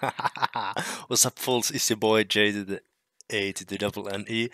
What's up, fools? It's your boy J to the A to the double N E,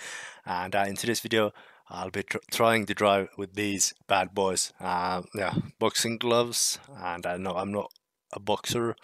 and uh, in today's video, I'll be tr trying to drive with these bad boys. Uh, yeah, boxing gloves, and I know I'm not a boxer,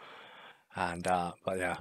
and uh, but yeah,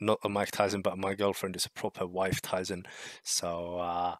not a Mike Tyson, but my girlfriend is a proper wife Tyson. So uh,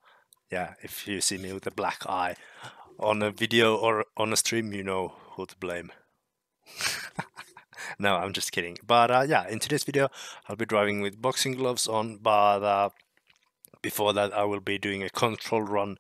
yeah, if you see me with a black eye on a video or on a stream, you know who to blame. no, I'm just kidding. But uh, yeah, in today's video, I'll be driving with boxing gloves on, but uh, before that, I will be doing a control run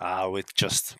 uh, with just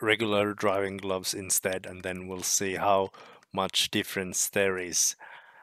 regular driving gloves instead, and then we'll see how much difference there is.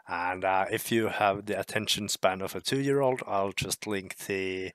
And uh, if you have the attention span of a two-year-old, I'll just link the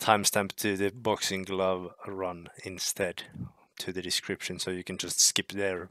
timestamp to the boxing glove run instead to the description, so you can just skip there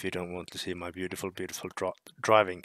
if you don't want to see my beautiful, beautiful driving.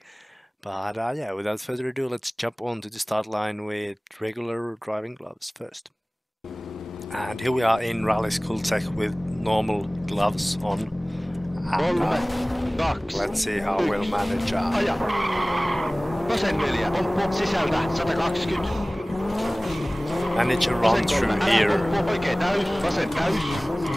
But uh, yeah, without further ado, let's jump on to the start line with regular driving gloves first. And here we are in Rally School Tech with normal gloves on. And, uh, let's see how we'll manage. Uh, manage a run through here.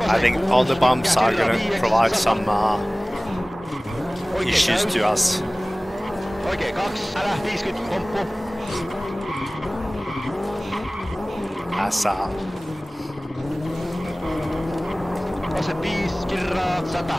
I think all the bumps are going to provide some uh, issues to us. Oikein kaksi, älä 50, pomppu. Äsä. Vasen 5, kirraa 100.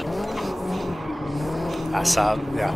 Äsä, yeah,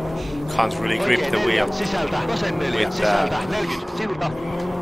can't really grip the wheel sisältä, vasen 4, with uh, sisältä, 40, silta. Oikein boxing gloves. Sisältä, 60. Oikein 6.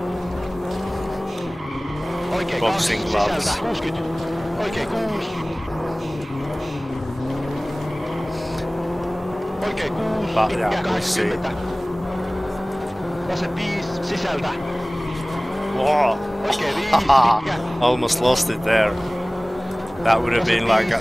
Oikein kuusi, pitkä 80. Vasen viisi, sisältä. Wow. Oikein viisi, pitkä. Almost lost it there. That would have been like a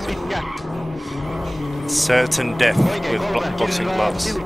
certain death with boxing gloves.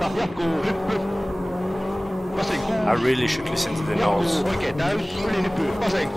I really should listen to the. Oikein täys, vasen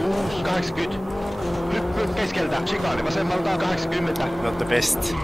6, 80. Hyppy keskeltä, vasemmalta 80. Not the best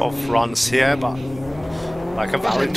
of runs here, but like a valid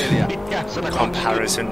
comparison.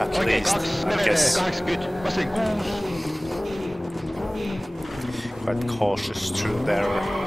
At least, I guess. Quite cautious through there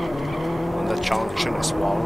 on the junction as well.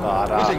But uh,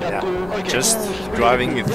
yeah, just driving it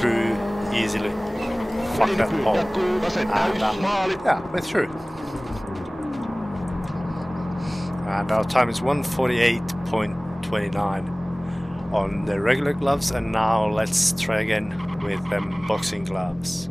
through easily. Fuck that pole. And uh, yeah, we're through. And our time is 148.29 on the regular gloves. And now let's try again with them boxing gloves.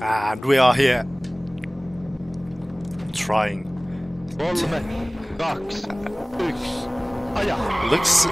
And we are here trying. Looks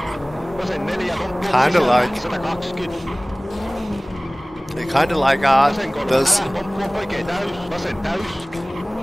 kind of like they kind of like uh, those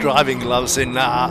driving gloves in uh,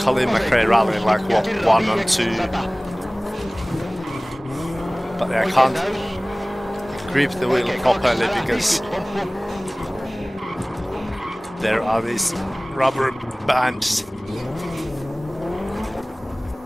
Colin McRae rally, like what, one and two. But I can't grip the wheel properly because there are these rubber bands.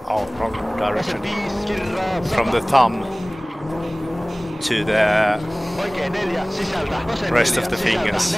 Oh, wrong direction. From the thumb to the rest of the fingers.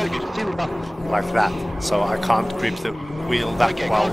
Like that. So I can't grip the wheel that well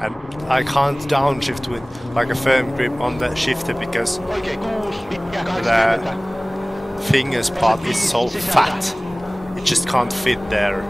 and I can't downshift with like a firm grip on the shifter because the fingers part is so fat. It just can't fit there.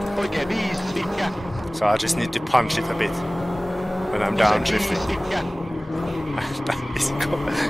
So I just need to punch it a bit when I'm downshifting. That is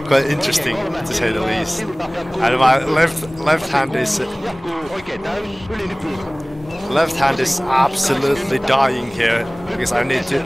quite interesting to say the least. And my left left hand is left hand is absolutely dying here because I need to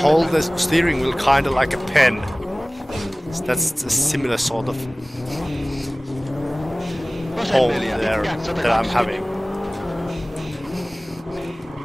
hold the steering wheel kind of like a pen. So that's a similar sort of hold there that I'm having.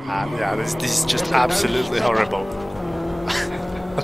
And yeah, this, this is just absolutely horrible.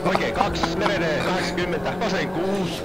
Oikein kaksi, menee 80, vasen kuusi.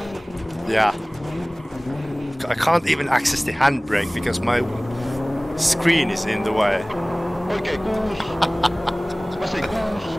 Yeah. I can't even access the handbrake because my screen is in the way. Oikein kuusi. Vasen kuusi.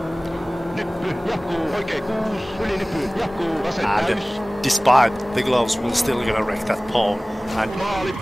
Nyppy, jatkuu, oikein kuusi. Yli jatkuu, vasen And täys. despite the gloves, we're still gonna wreck that pole. And Maali.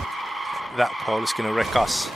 that pole is gonna wreck us.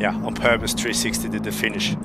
Yeah, on purpose 360 to the finish.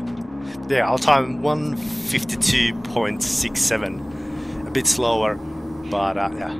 Yeah, our time 152.67. A bit slower, but uh, yeah,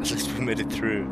at least we made it through.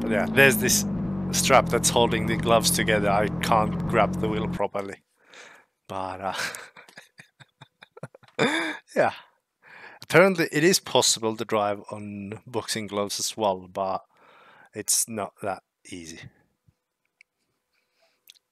But yeah, there's this strap that's holding the gloves together. I can't grab the wheel properly. But uh, yeah, apparently it is possible to drive on boxing gloves as well, but it's not that easy.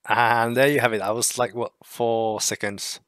And there you have it. I was like what four seconds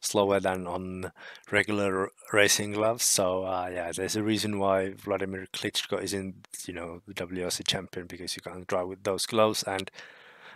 slower than on regular racing gloves. So uh, yeah, there's a reason why Vladimir Klitschko isn't you know the WRC champion because you can't drive with those gloves. And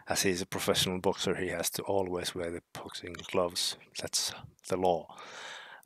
as he's a professional boxer, he has to always wear the boxing gloves. That's the law.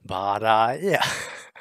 But uh, yeah,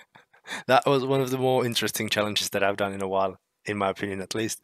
that was one of the more interesting challenges that I've done in a while, in my opinion, at least.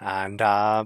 And uh,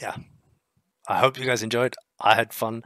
yeah, I hope you guys enjoyed. I had fun,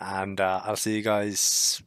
and uh, I'll see you guys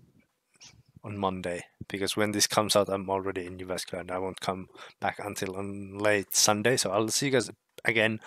on Monday because when this comes out, I'm already in Jyväskylä and I won't come back until on late Sunday. So I'll see you guys again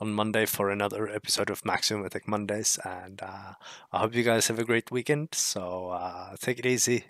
on Monday for another episode of Maximum Attack Mondays. And uh, I hope you guys have a great weekend. So uh, take it easy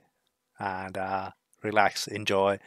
and uh, relax, enjoy,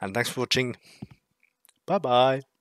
and thanks for watching. Bye bye.